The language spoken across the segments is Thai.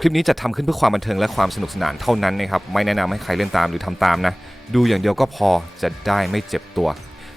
คลิปนี้จะทำขึ้นเพื่อความบันเทิงและความสนุกสนานเท่านั้นนะครับ ไม่แนะนำให้ใครเล่นตามหรือทำตามนะ ดูอย่างเดียวก็พอจะได้ไม่เจ็บตัว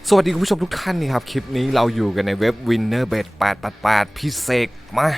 สวัสดีคุณผู้ชมทุกท่านนี่ครับ คลิปนี้เราอยู่กันในเว็บ Winnerbet 888พิเศษมา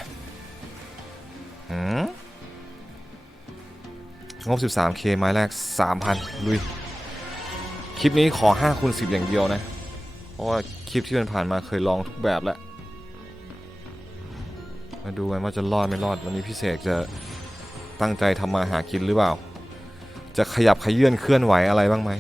หืมงบ 13k ไม้แรก 3,000 ลุย คลิปนี้ขอ 5คูณ10 อย่างเดียวนะ เพราะว่าคลิปที่มันผ่านมาเคยลองทุกแบบแล้ว มาดูกันว่าจะรอดไม่รอดวันนี้พี่เสกจะตั้งใจทำมาหากินหรือเปล่า จะขยับขยื่นเคลื่อนไหวอะไรบ้างไหม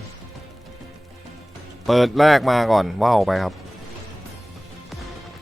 เปิดแรกมาก่อนว้าวไปครับ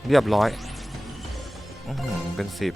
เรียบร้อยอเป็นสิบ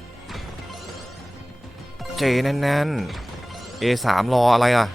เจแน่นๆ A3 รออะไรอะ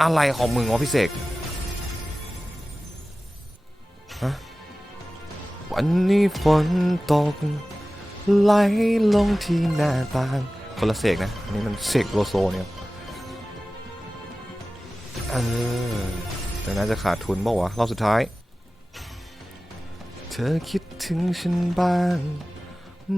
อะไรของมึงวะพี่เสก วันนี้ฝนตกไหลลงที่หน้าต่างคนละเสกนะอันนี้มันเสกโลโซเนี่ยเออแต่น่าจะขาดทุนเปล่าวะรอบสุดท้าย เธอคิดถึงฉันบ้าง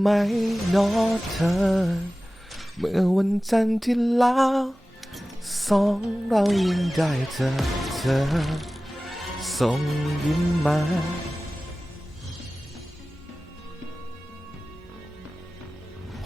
ไหมนอเธอ เมื่อวันจันทร์ที่แล้วสองเรายังได้เจอเธอส่งยิ้มมา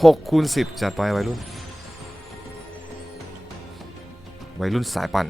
หกคูณสิบจัดไปวัยรุ่น วัยรุ่นสายปั่น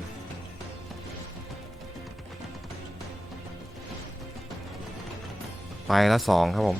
ไปละสองครับผม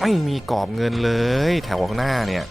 ไม่มีกรอบเงินเลยแถวข้างหน้าเนี่ย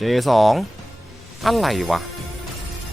J2 อะไรวะ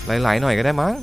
หลาย ๆ หน่อยก็ได้มั้ง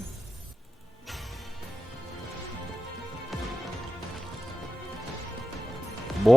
โบ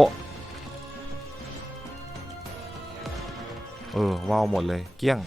เออว้าวหมดเลย เกลี้ยง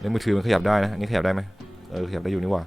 ในมือถือมันขยับได้นะ อันนี้ขยับได้ไหมเออ ขยับได้อยู่นี่ว่า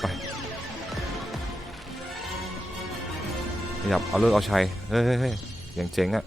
ไป ขยับ เอาเลิกเอาชัย เฮ้ยเฮ้ยเฮ้ยอย่างเจ๋งอะ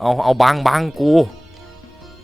เอา เอาบังบังกู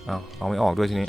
เอาเอาไม่ออกด้วยทีนี้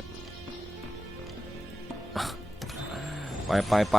ไปไปไป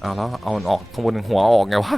เอาแล้วเอามันออกข้างบนหัวอออกไงวะ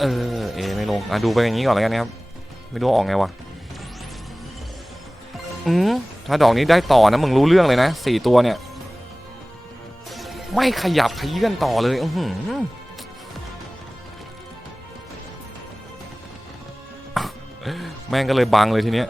เออเอไม่ลงอะดูไปอย่างนี้ก่อนแล้วกันนะครับไม่รู้ออกไงวะอืมถ้าดอกนี้ได้ต่อนะมึงรู้เรื่องเลยนะสี่ตัวเนี่ย ไม่ขยับขยื่นต่อเลยอือหือ แม่งก็เลยบังเลยทีเนี้ย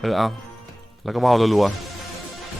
เออเอา แล้วก็ว่าวรัว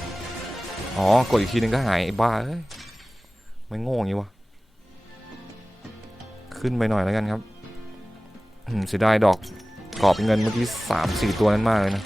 ๆ อ๋อกดอีกทีนึงก็หายไอ้บ้าเอ้ยไม่โง่อย่างงี้วะ ขึ้นไปหน่อยแล้วกันครับอืมเสียดายดอกกรอบเงินเมื่อกี้สามสี่ตัวนั้นมากเลยนะ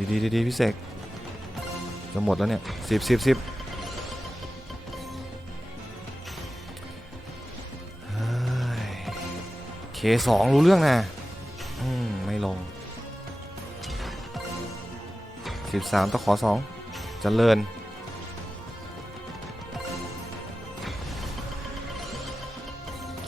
ดีดีดีดีพี่เสกจะหมดแล้วเนี่ยสิบสิบสิบเคสองรู้เรื่องนะอืม ไม่ลงสิบสามตะขอสองจเจริญ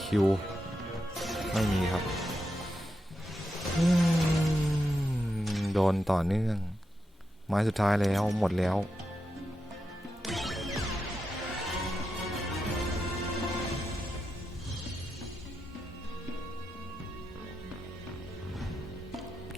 คิว ไม่มีครับอืม โดนต่อเนื่อง ไม้สุดท้ายแล้วหมดแล้ว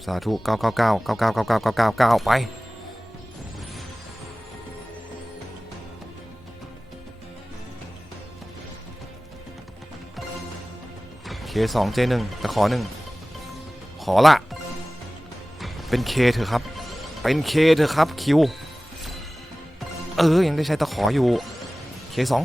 สาธุ 999 99 99 99ไป เคสองเจหนึ่งแต่ขอหนึ่ง ขอละ เป็นเคเถอะครับ เป็นเคเถอะครับคิว เออ ยังได้ใช้ตะขออยู่ เคสอง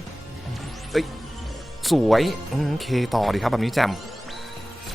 เอ้ย สวยอืมเคต่อดีครับแบบนี้แจม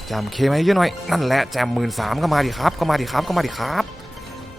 แจมเคไหมเยอะหน่อย นั่นแหละแจมหมื่นสามก็มาดิครับ ก็มาดิครับ ก็มาดิครับ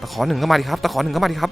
ตะขอหนึ่งก็มาดิครับ ตะขอหนึ่งก็มาดิครับ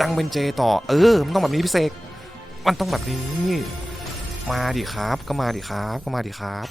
ยังเป็นเจต่อ เออ มันต้องแบบนี้พี่เสกมันต้องแบบนี้ มาดิครับ ก็มาดิครับ ก็มาดิครับ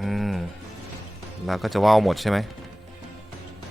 อืมแล้วก็จะว่าวหมดใช่ไหม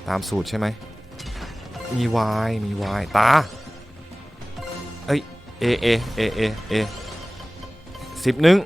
ตามสูตรใช่ไหม มีวายมีวายตา เอ้ย เอ เอ เอ เอ เอสิบหนึ่ง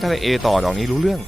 ถ้าได้เอต่อดอกนี้รู้เรื่อง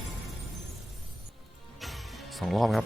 สองรอบครับ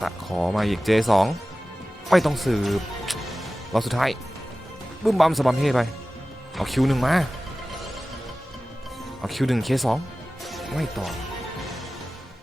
ตะขอมาอีก J2 ไม่ต้องสืบรอบสุดท้ายบึ้มบัมสะบัมเฮไป เอาคิวหนึ่งมา เอาคิวหนึ่งเคสองไม่ต่อ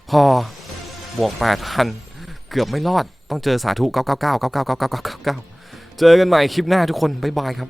พอบวกแปดพันเกือบไม่รอดต้องเจอสาธุ 999 999 999 เจอกันใหม่คลิปหน้าทุกคน บ๊ายบายครับ